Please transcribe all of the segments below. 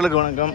மக்களுக்கு வணக்கம்.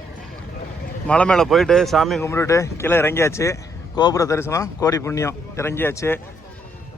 மலை மேலே போயிட்டு சாமி கும்பிட்டுட்டு கீழே இறங்கியாச்சு. கோபுர தரிசனம் கோடி புண்ணியம் இறங்கியாச்சு.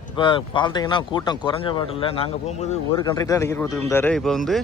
இப்போ பார்த்தீங்கன்னா கூட்டம் குறைஞ்ச பாட்டில் நாங்கள் போகும்போது ஒரு கண்ட்ரிக்கு தான் டிக்கெட் கொடுத்துருந்தாரு. இப்போ வந்து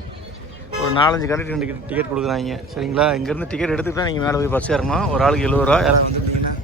ஒரு நாலஞ்சு கண்ட்ரி டிக்கெட் டிக்கெட் கொடுக்குறாங்க. சரிங்களா? இங்கேருந்து டிக்கெட் எடுத்துகிட்டு தான் நீங்கள் மேலே போய் பஸ் ஏறணும். ஒரு ஆளுக்கு எழுபது ரூபா. யாராவது வந்துட்டீங்கன்னா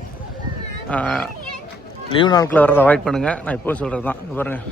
லீவ் நாட்களில் வரதை அவாய்ட் பண்ணுங்கள் நான் இப்போ சொல்கிறது தான் பாருங்கள்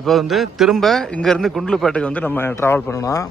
இப்போ வந்து திரும்ப இங்கேருந்து குண்டலுப்பேட்டைக்கு வந்து நம்ம ட்ராவல் பண்ணணும்.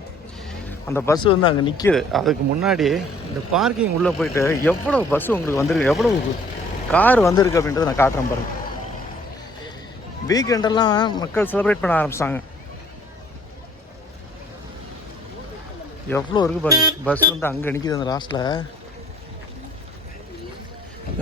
அந்த பஸ் வந்து அங்கே நிற்கிது அதுக்கு முன்னாடி இந்த பார்க்கிங் உள்ளே போயிட்டு எவ்வளோ பஸ் உங்களுக்கு வந்திருக்கு எவ்வளோ கார் வந்திருக்கு அப்படின்றத நான் காட்டுறேன் பாருங்கள் வீக்கெண்டெல்லாம் மக்கள் செலிப்ரேட் பண்ண ஆரம்பிச்சாங்க. எவ்வளோ இருக்குது பாருங்க. பஸ் வந்து அங்கே நிற்கிது அந்த லாஸ்ட்டில்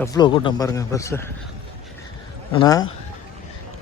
எவ்வளோ கூட்டம் பாருங்கள் பஸ்ஸு ஆனால்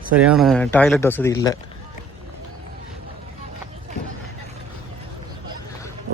சரியான டாய்லெட் வசதி இல்லை.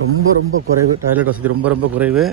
ரொம்ப ரொம்ப குறைவு. டாய்லெட் வசதி ரொம்ப ரொம்ப குறைவு.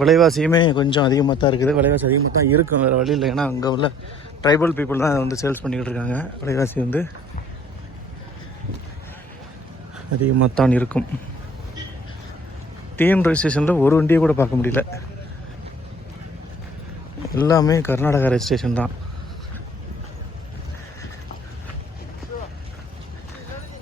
விலைவாசியுமே கொஞ்சம் அதிகமாக தான் இருக்குது. விலைவாசி அதிகமாக தான் இருக்கும். வேறு வழி இல்லை. ஏன்னா அங்கே உள்ள ட்ரைபல் பீப்புள் தான் அதை வந்து சேல்ஸ் பண்ணிக்கிட்டு இருக்காங்க. விலைவாசி வந்து அதிகமாக தான் இருக்கும். டிஎன் ரெஜிஸ்ட்ரேஷனில் ஒரு வண்டியை கூட பார்க்க முடியல. எல்லாமே கர்நாடகா ரெஜிஸ்ட்ரேஷன் தான்.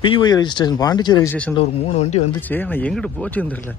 பிஒய் ரெஜிஸ்ட்ரேஷன் பாண்டிச்சேரி ரெஜிஸ்ட்ரேஷனில் ஒரு மூணு வண்டி வந்துச்சு. ஆனால் எங்கிட்ட போச்சுன்னு தெரியல.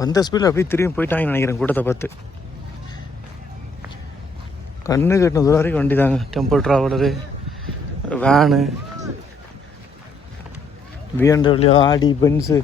வந்த ஸ்பீடில் அப்படியே திரும்பி போயிட்டாங்கன்னு நினைக்கிறேன் கூட்டத்தை பார்த்து. கண்ணு கட்டின தூரம் வரைக்கும் வண்டி தாங்க temple traveller van BMW Audi Benz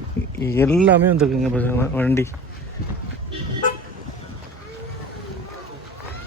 எல்லாமே வந்திருக்குங்க வண்டி.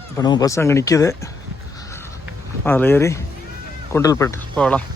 இப்போ நம்ம பஸ் அங்கே நிற்கிது அதில் ஏறி குண்டல்பேட்டு போகலாம்.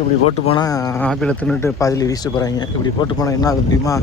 தின்னுட்டு இப்படி போட்டு போனால் ஆப்பிளை தின்னுட்டு பாதியில் வீசிட்டு போகிறாங்க இப்படி போட்டு போனால் என்ன ஆகும் தெரியுமா?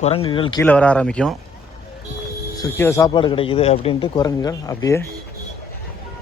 குரங்குகள் கீழே வர ஆரம்பிக்கும். ஸோ கீழே சாப்பாடு கிடைக்குது அப்படின்ட்டு குரங்குகள் அப்படியே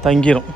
தங்கிரும்.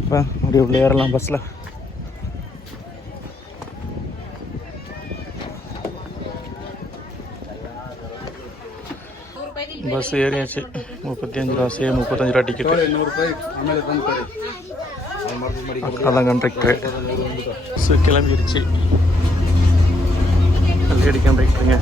இப்போ அப்படியே உள்ள ஏறலாம் பஸ்ஸில் பஸ் ஏறியாச்சு. முப்பத்தி அஞ்சு ரூபா சே முப்பத்தஞ்சு ரூபா டிக்கெட் அதான் கண்டக்டர் ஸோ கிளம்பிடுச்சு லேடி கண்டக்டருங்க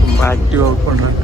ரொம்ப ஆக்டிவாக ஒர்க் பண்ணுறாங்க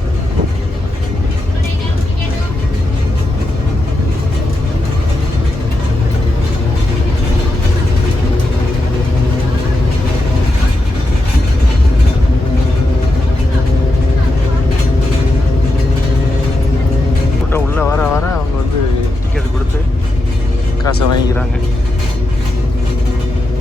காசை வாங்கிக்கிறாங்க.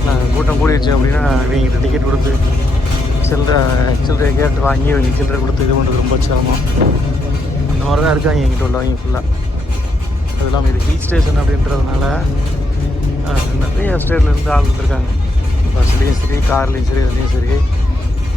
நான் கூட்டம் கூடிடுச்சு அப்படின்னா இவங்கிட்ட டிக்கெட் கொடுத்து சில்லறை சில்லறை கேட்டு வாங்கி இவங்க சில்லறை கொடுத்து இது பண்ணுறது ரொம்ப சிரமம். அந்த மாதிரி தான் இருக்காங்க எங்கிட்ட உள்ளவங்க ஃபுல்லாக அது இல்லாமல் இது ஹில் ஸ்டேஷன் அப்படின்றதுனால நிறைய ஸ்டேட்லேருந்து ஆள் வந்துருக்காங்க. பஸ்லேயும் சரி கார்லேயும் சரி இதுலேயும் சரி.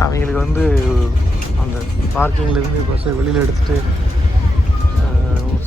அவங்களுக்கு வந்து அந்த பார்க்கிங்லேருந்து பஸ்ஸை வெளியில் எடுத்துகிட்டு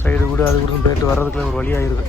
சைடு கூட அது கூட போயிட்டு வர்றதுக்குள்ள ஒரு வழி ஆயிடுது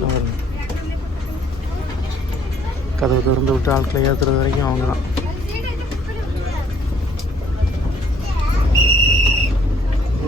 பாருங்க. கதவு திறந்து விட்டு ஆட்களை ஏற்றுறது வரைக்கும் அவங்க தான்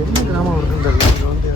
என்ன கிராமம் இருக்குன்னு தெரியல. வந்து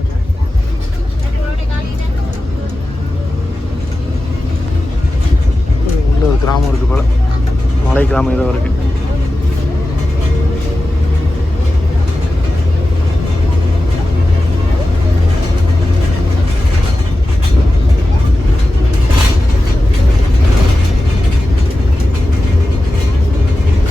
உள்ள ஒரு கிராமம் இருக்கு போல. மலை கிராமம் ஏதோ இருக்குது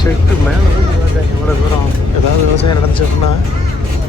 செட்டு மேலே இவ்வளோ தூரம் ஏதாவது விவசாயம் நடந்துச்சு அப்படின்னா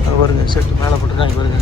அது பாருங்க செட்டு மேலே போட்டுருக்காங்க பாருங்க.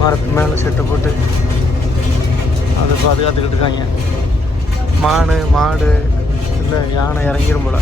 மரத்து மேலே செட்டை போட்டு அதை பாதுகாத்துக்கிட்டு இருக்காங்க. மானு மாடு இல்லை யானை இறங்கிரும் போல.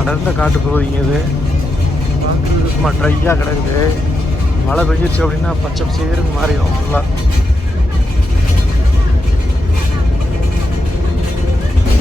அடர்ந்த காட்டு போவீங்க இது. சும்மா ட்ரையாக கிடக்குது மழை பெஞ்சிருச்சு அப்படின்னா பச்சை சேருங்க மாறிடும் ஃபுல்லாக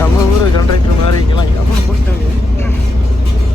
நம்ம ஊர் கண்டக்டர் மாதிரி இங்கெல்லாம் எவனும் போட்டு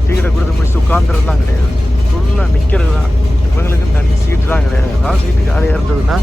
டிக்கெட்டை கொடுத்து முடிச்சு உட்காந்துறதுலாம் கிடையாது. ஃபுல்லாக நிற்கிறது தான். இவங்களுக்கு தனி சீட்டு தான் கிடையாது. ஏதாவது சீட்டு காலியாக இருந்ததுன்னா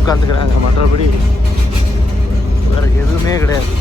உட்காந்துக்கிறாங்க மற்றபடி வேறு எதுவுமே கிடையாது.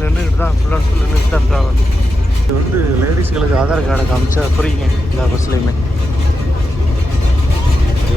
நின்றுக்கிட்டு தான் ஃபுல் அண்ட் ஃபுல் நின்றுட்டு தான் ட்ராவல் இது வந்து லேடிஸ்களுக்கு ஆதார் கார்டை காமிச்சா புரியுங்க எல்லா பஸ்லேயுமே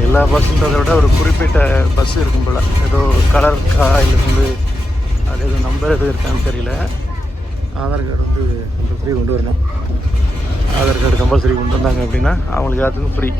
எல்லா பஸ்ன்றதை விட ஒரு குறிப்பிட்ட பஸ் இருக்கும் போல். ஏதோ கலர் காயில் வந்து அது எதுவும் நம்பர் எதுவும் இருக்கான்னு தெரியல. ஆதார் கார்டு வந்து கம்பல்சரி கொண்டு வரணும். ஆதார் கார்டு கம்பல்சரி கொண்டு வந்தாங்க அப்படின்னா அவங்களுக்கு எல்லாத்துக்கும் ஃப்ரீ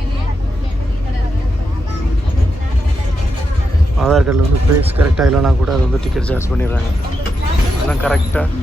ஆதார் கார்டில் வந்து ஃபேஸ் கரெக்டாக இல்லைனா கூட அது வந்து டிக்கெட் சார்ஜ் பண்ணிடுறாங்க. அதெல்லாம் கரெக்டாக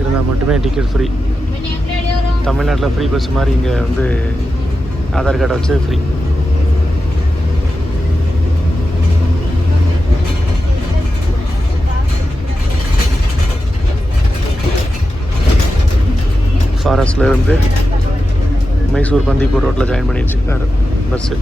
இருந்தால் மட்டுமே டிக்கெட் ஃப்ரீ தமிழ்நாட்டில் ஃப்ரீ பஸ் மாதிரி இங்கே வந்து ஆதார் கார்டை வச்சு ஃப்ரீ ஃபாரஸ்டில் இருந்து மைசூர் பந்திப்பூர் ரோட்டில் ஜாயின் பண்ணி வச்சுருக்காரு பஸ்ஸு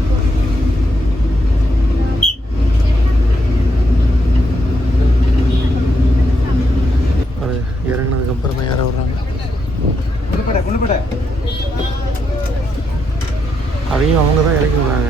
அது இறங்கினதுக்கு அப்புறம் தான் யாரை வர்றாங்க. அதையும் அவங்க தான் இறக்கி விடுறாங்க.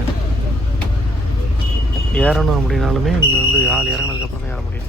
ஏறணும் அப்படின்னாலுமே நீங்கள் வந்து ஆள் இறங்கினதுக்கு அப்புறம் தான் ஏற முடியும்.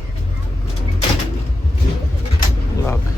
லாக்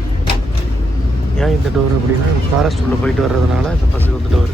ஏன் இந்த டோர் அப்படின்னா ஃபாரஸ்ட் உள்ள போயிட்டு வர்றதுனால இந்த பஸ்ஸுக்கு வந்து டோர்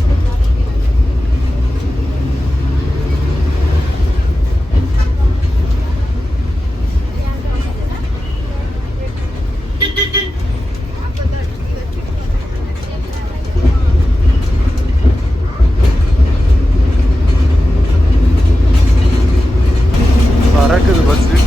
பறக்குது பஸ்ஸு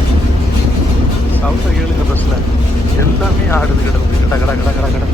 சவுண்டை கேளுங்க பஸ்ஸில் எல்லாமே ஆடுது கிடக்குது கட கட கட கட கட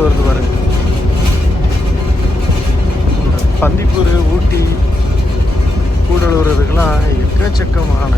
எவ்வளோ வருது பாருங்க. இந்த பந்திப்பூர் ஊட்டி கூடலூர் இதுக்கெல்லாம் எக்கச்சக்கமான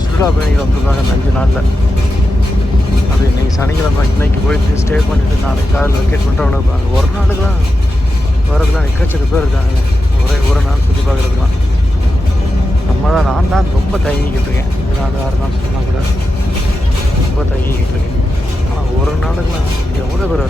சுற்றுலா பயணிகள் வந்திருந்தாங்க இந்த அஞ்சு நாளில். அது இன்னைக்கு சனிக்கிழமை இன்னைக்கு போயிட்டு ஸ்டே பண்ணிட்டு நாளைக்கு காலையில் வெக்கேட் பண்ணுறவங்க இருப்பாங்க ஒரு நாளுக்குலாம் வரதுலாம் எக்கச்சக்க பேர் இருக்காங்க. ஒரே ஒரு நாள் சுற்றி பார்க்குறதுலாம் நம்ம தான் நான் தான் ரொம்ப தயங்கிக்கிட்டு இருக்கேன். இந்த நாள் ஆறு நாள் சொன்னால் கூட ரொம்ப தயங்கிக்கிட்டு இருக்கேன். ஆனால் ஒரு நாளுக்குலாம் எவ்வளோ பேர்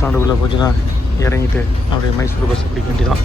பஸ் ஸ்டாண்டுக்குள்ளே போச்சுன்னா இறங்கிட்டு அப்படியே மைசூர் பஸ் பிடிக்க வேண்டியதான்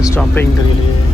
என்ன ஸ்டாப்பிங்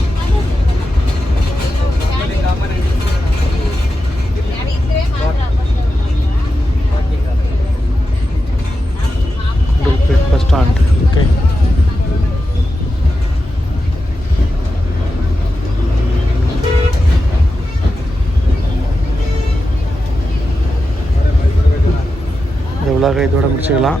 விழாவை இதோட முடிச்சுக்கலாம்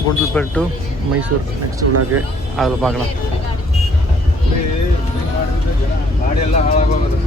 குண்டல்பேட் டு மைசூர் நெக்ஸ்ட் விழாக்கு அதில் பார்க்கலாம் ಗಾಡಿ ಎಲ್ಲ ಹಾಳಾಗೋಗೋದು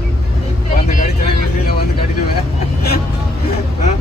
ಒಂದು ಗಾಡಿ ಚೆನ್ನಾಗಿ ಉಳಿಲಿಲ್ಲ ಒಂದು ಗಾಡಿನೂ ಹಾ?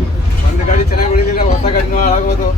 ಒಂದು ಗಾಡಿ ಚೆನ್ನಾಗಿ ಉಳಿಲಿಲ್ಲ ಹೊಸ ಗಾಡಿನೂ ಹಾಳಾಗೋದು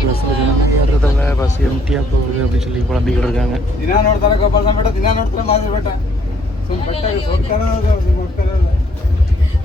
பஸ்ஸில் ஜனங்க ஏறுறதில்ல பஸ் எம்டியாக போகுது அப்படின்னு சொல்லி குழம்பிக்கிட்டு இருக்காங்க ದಿನ ನೋಡ್ತಾರೆ ಗೋಪಾಲ ಸ್ವಾಮಿ ಬೆಟ್ಟ ದಿನ ನೋಡ್ತಾರೆ ಮಾದೇವ ಬೆಟ್ಟ ಸುಮ್ ಬೆಟ್ಟ ಹೋಗ್ತಾರ ಹೋಗ್ತಾರಲ್ಲ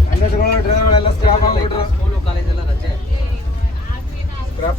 ಹನ್ನೆರಡುಗಳು ಡ್ರೈವರ್ಗಳೆಲ್ಲ ಸ್ಕ್ರಾಪ್ ಆಗ್ಬಿಟ್ರು ಸ್ಕ್ರಾಪ್ Para